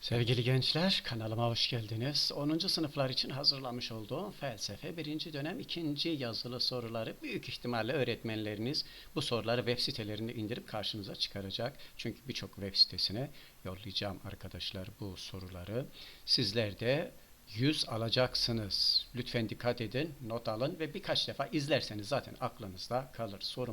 Sevgili gençler, kanalıma hoş geldiniz. 10. sınıflar için hazırlamış olduğum felsefe 1. dönem 2. yazılı soruları büyük ihtimalle öğretmenleriniz bu soruları web sitelerinde indirip karşınıza çıkaracak. Çünkü birçok web sitesine yollayacağım arkadaşlar bu soruları. Sizler de 100 alacaksınız. Lütfen dikkat edin, not alın ve birkaç defa izlerseniz zaten aklınızda kalır. Soru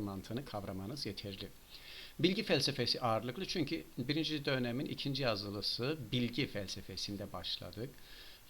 mantığını kavramanız yeterli. Bilgi felsefesi ağırlıklı çünkü birinci dönemin ikinci yazılısı bilgi felsefesinde başladık.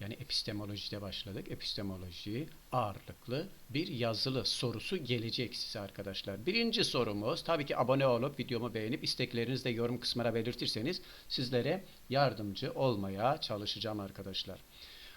Yani epistemolojide başladık. Epistemoloji ağırlıklı bir yazılı sorusu gelecek size arkadaşlar. Birinci sorumuz tabii ki abone olup videomu beğenip isteklerinizi de yorum kısmına belirtirseniz sizlere yardımcı olmaya çalışacağım arkadaşlar.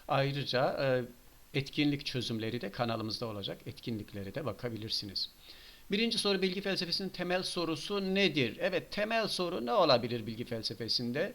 Ayrıca etkinlik çözümleri de kanalımızda olacak. Etkinliklere de bakabilirsiniz. Birinci soru bilgi felsefesinin temel sorusu nedir? Evet temel soru ne olabilir bilgi felsefesinde?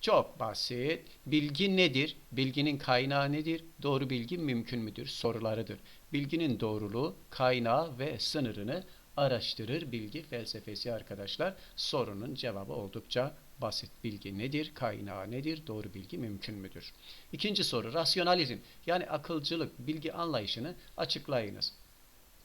Çok basit. Bilgi nedir? Bilginin kaynağı nedir? Doğru bilgi mümkün müdür? Sorularıdır. Bilginin doğruluğu, kaynağı ve sınırını araştırır bilgi felsefesi arkadaşlar. Sorunun cevabı oldukça basit. Bilgi nedir? Kaynağı nedir? Doğru bilgi mümkün müdür? İkinci soru rasyonalizm yani akılcılık bilgi anlayışını açıklayınız.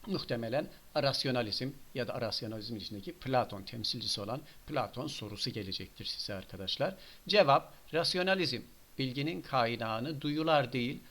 Muhtemelen rasyonalizm ya da rasyonalizm içindeki Platon temsilcisi olan Platon sorusu gelecektir size arkadaşlar. Cevap rasyonalizm bilginin kaynağını duyular değil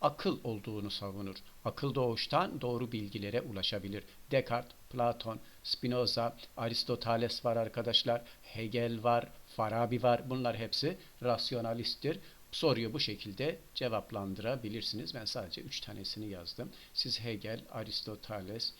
akıl olduğunu savunur. Akıl doğuştan doğru bilgilere ulaşabilir. Descartes, Platon, Spinoza, Aristoteles var arkadaşlar, Hegel var, Farabi var. Bunlar hepsi rasyonalisttir. Soruyu bu şekilde cevaplandırabilirsiniz. Ben sadece üç tanesini yazdım. Siz Hegel, Aristoteles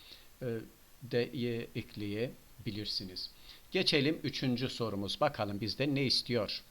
de ekleyebilirsiniz. Geçelim üçüncü sorumuz. Bakalım bizden ne istiyor?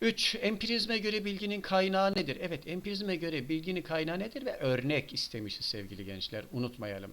3. Empirizme göre bilginin kaynağı nedir? Evet, empirizme göre bilginin kaynağı nedir ve örnek istemişiz sevgili gençler. Unutmayalım.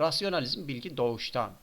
Rasyonalizm bilgi doğuştan.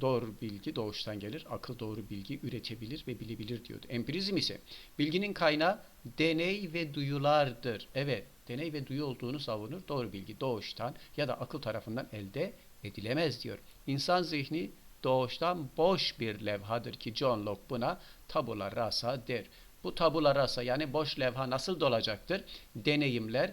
Doğru bilgi doğuştan gelir. Akıl doğru bilgi üretebilir ve bilebilir diyordu. Empirizm ise bilginin kaynağı deney ve duyulardır. Evet, deney ve duyu olduğunu savunur. Doğru bilgi doğuştan ya da akıl tarafından elde edilemez diyor. İnsan zihni doğuştan boş bir levhadır ki John Locke buna tabula rasa der. Bu tabula rasa yani boş levha nasıl dolacaktır? Deneyimler,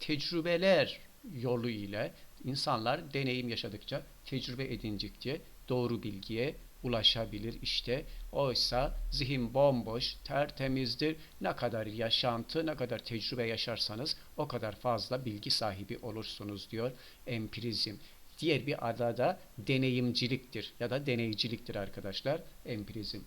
tecrübeler yolu ile insanlar deneyim yaşadıkça, tecrübe edindikçe doğru bilgiye ulaşabilir işte. Oysa zihin bomboş, tertemizdir. Ne kadar yaşantı, ne kadar tecrübe yaşarsanız o kadar fazla bilgi sahibi olursunuz diyor empirizm. Diğer bir adı da deneyimciliktir ya da deneyciliktir arkadaşlar empirizm.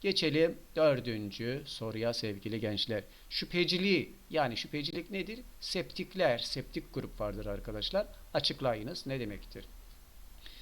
Geçelim dördüncü soruya sevgili gençler. Şüpheciliği yani şüphecilik nedir? Septikler, septik grup vardır arkadaşlar. Açıklayınız ne demektir?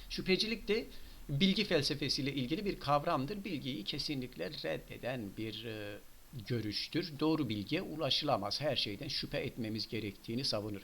Şüphecilik de bilgi felsefesiyle ilgili bir kavramdır. Bilgiyi kesinlikle reddeden bir e, görüştür. Doğru bilgiye ulaşılamaz. Her şeyden şüphe etmemiz gerektiğini savunur.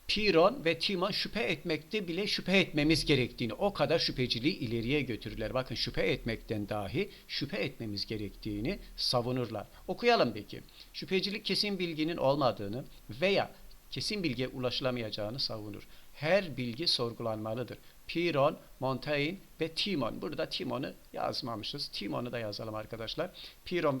Piron ve Timon şüphe etmekte bile şüphe etmemiz gerektiğini, o kadar şüpheciliği ileriye götürürler. Bakın şüphe etmekten dahi şüphe etmemiz gerektiğini savunurlar. Okuyalım peki. Şüphecilik kesin bilginin olmadığını veya kesin bilgiye ulaşılamayacağını savunur. Her bilgi sorgulanmalıdır. Piron, Montaigne ve Timon. Burada Timon'u yazmamışız. Timon'u da yazalım arkadaşlar. Piron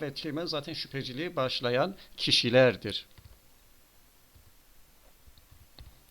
ve Timon zaten şüpheciliği başlayan kişilerdir.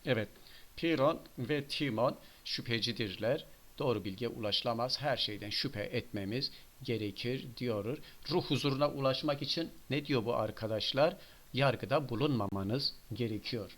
Evet, Piron ve Timon şüphecidirler. Doğru bilgiye ulaşılamaz. Her şeyden şüphe etmemiz gerekir diyoruz. Ruh huzuruna ulaşmak için ne diyor bu arkadaşlar? Yargıda bulunmamanız gerekiyor.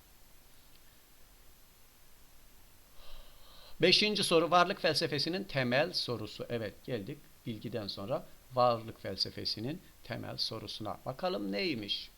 Beşinci soru varlık felsefesinin temel sorusu. Evet geldik bilgiden sonra varlık felsefesinin temel sorusuna. Bakalım neymiş?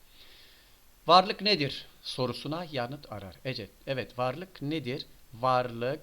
Varlık nedir? sorusuna yanıt arar. Evet, evet varlık nedir? Varlık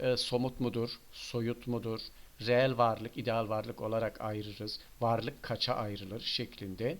e, somut mudur? Soyut mudur? Reel varlık, ideal varlık olarak ayırırız. Varlık kaça ayrılır şeklinde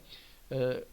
e,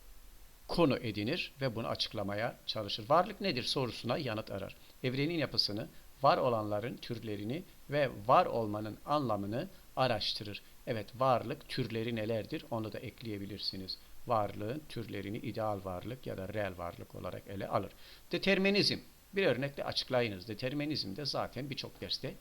konu edinir ve bunu açıklamaya çalışır. Varlık nedir sorusuna yanıt arar. Evrenin yapısını, var olanların türlerini ve var olmanın anlamını araştırır. Evet varlık türleri nelerdir onu da ekleyebilirsiniz. Varlığın türlerini ideal varlık ya da reel varlık olarak ele alır. Determinizm bir örnekle açıklayınız. Determinizm de zaten birçok derste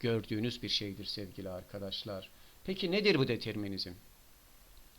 gördüğünüz bir şeydir sevgili arkadaşlar. Peki nedir bu determinizm?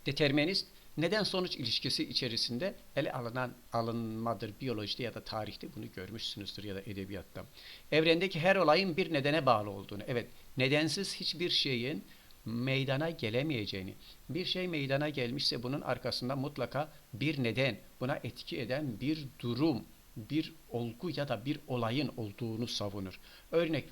Determinist neden sonuç ilişkisi içerisinde ele alınan alınmadır biyolojide ya da tarihte bunu görmüşsünüzdür ya da edebiyatta. Evrendeki her olayın bir nedene bağlı olduğunu. Evet, nedensiz hiçbir şeyin meydana gelemeyeceğini. Bir şey meydana gelmişse bunun arkasında mutlaka bir neden, buna etki eden bir durum, bir olgu ya da bir olayın olduğunu savunur. Örnek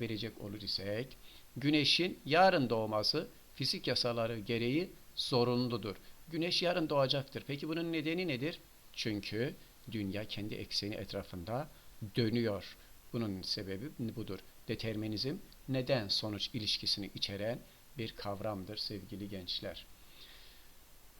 verecek olur isek, güneşin yarın doğması fizik yasaları gereği zorunludur. Güneş yarın doğacaktır. Peki bunun nedeni nedir? Çünkü dünya kendi ekseni etrafında dönüyor. Bunun sebebi budur. Determinizm neden sonuç ilişkisini içeren bir kavramdır sevgili gençler.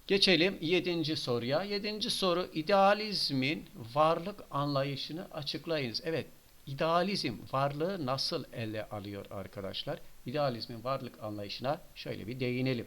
Geçelim yedinci soruya. Yedinci soru idealizmin varlık anlayışını açıklayınız. Evet, idealizm varlığı nasıl ele alıyor arkadaşlar? İdealizmin varlık anlayışına şöyle bir değinelim.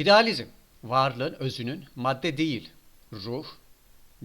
İdealizm, varlığın özünün madde değil, ruh,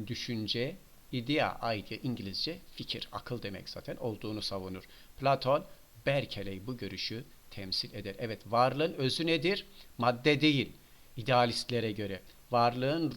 düşünce, idea, idea İngilizce fikir, akıl demek zaten olduğunu savunur. Platon, Berkeley bu görüşü temsil eder. Evet, varlığın özü nedir? Madde değil, idealistlere göre. Varlığın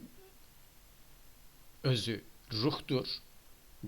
özü ruhtur,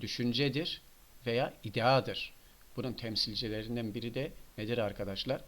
düşüncedir veya ideadır. Bunun temsilcilerinden biri de nedir arkadaşlar?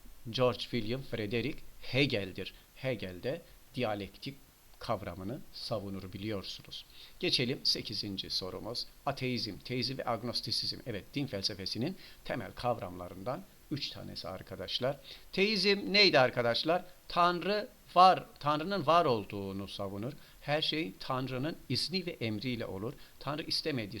George William Frederick Hegel'dir. Hegel de diyalektik kavramını savunur biliyorsunuz. Geçelim 8. sorumuz. Ateizm, teizm ve agnostisizm. Evet din felsefesinin temel kavramlarından 3 tanesi arkadaşlar. Teizm neydi arkadaşlar? Tanrı var, Tanrı'nın var olduğunu savunur. Her şey Tanrı'nın izni ve emriyle olur. Tanrı istemediği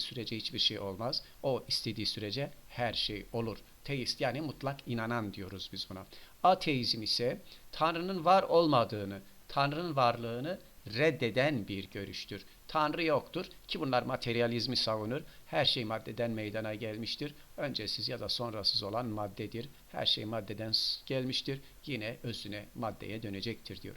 sürece hiçbir şey olmaz. O istediği sürece her şey olur. Teist yani mutlak inanan diyoruz biz buna. Ateizm ise Tanrı'nın var olmadığını, Tanrı'nın varlığını reddeden bir görüştür. Tanrı yoktur ki bunlar materyalizmi savunur. Her şey maddeden meydana gelmiştir. Öncesiz ya da sonrasız olan maddedir. Her şey maddeden gelmiştir. Yine özüne, maddeye dönecektir diyor.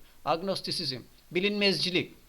Agnostisizm, bilinmezcilik.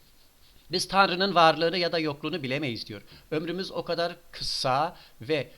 Biz Tanrı'nın varlığını ya da yokluğunu bilemeyiz diyor. Ömrümüz o kadar kısa ve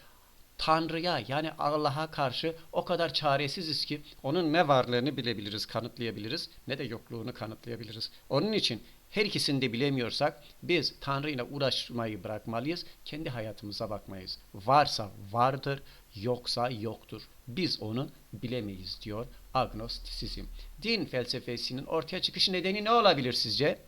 Tanrı'ya yani Allah'a karşı o kadar çaresiziz ki onun ne varlığını bilebiliriz, kanıtlayabiliriz ne de yokluğunu kanıtlayabiliriz. Onun için her ikisini de bilemiyorsak biz Tanrı ile uğraşmayı bırakmalıyız. Kendi hayatımıza bakmayız. Varsa vardır, yoksa yoktur. Biz onu bilemeyiz diyor agnostisizm. Din felsefesinin ortaya çıkış nedeni ne olabilir sizce?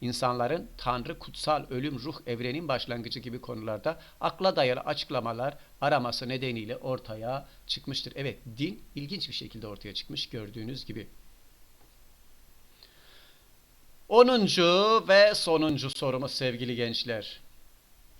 İnsanların Tanrı, kutsal, ölüm, ruh, evrenin başlangıcı gibi konularda akla dayalı açıklamalar araması nedeniyle ortaya çıkmıştır. Evet, din ilginç bir şekilde ortaya çıkmış gördüğünüz gibi. Onuncu ve sonuncu sorumuz sevgili gençler.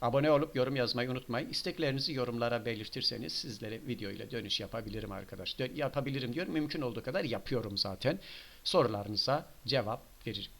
Abone olup yorum yazmayı unutmayın. İsteklerinizi yorumlara belirtirseniz sizlere video ile dönüş yapabilirim arkadaş. Dön yapabilirim diyorum. Mümkün olduğu kadar yapıyorum zaten. Sorularınıza cevap veririm.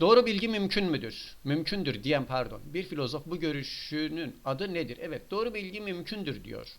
Doğru bilgi mümkün müdür? Mümkündür diyen pardon. Bir filozof bu görüşünün adı nedir? Evet doğru bilgi mümkündür diyor.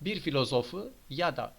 Bir filozofu ya da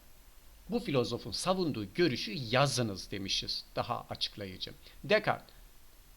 bu filozofun savunduğu görüşü yazınız demişiz. Daha açıklayıcı. Descartes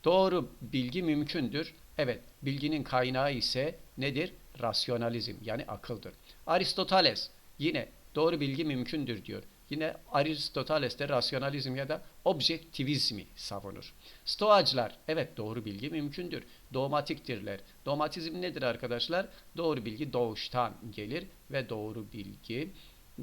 doğru bilgi mümkündür. Evet bilginin kaynağı ise nedir? Rasyonalizm yani akıldır. Aristoteles yine doğru bilgi mümkündür diyor. Yine Aristoteles de rasyonalizm ya da objektivizmi savunur. Stoacılar evet doğru bilgi mümkündür. Dogmatiktirler. Dogmatizm nedir arkadaşlar? Doğru bilgi doğuştan gelir ve doğru bilgi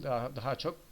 daha, daha çok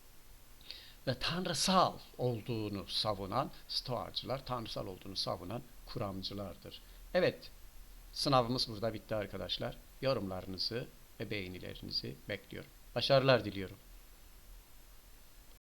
ve tanrısal olduğunu savunan stoacılar, tanrısal olduğunu savunan kuramcılardır. Evet, sınavımız burada bitti arkadaşlar. Yorumlarınızı ve beğenilerinizi bekliyorum. Başarılar diliyorum.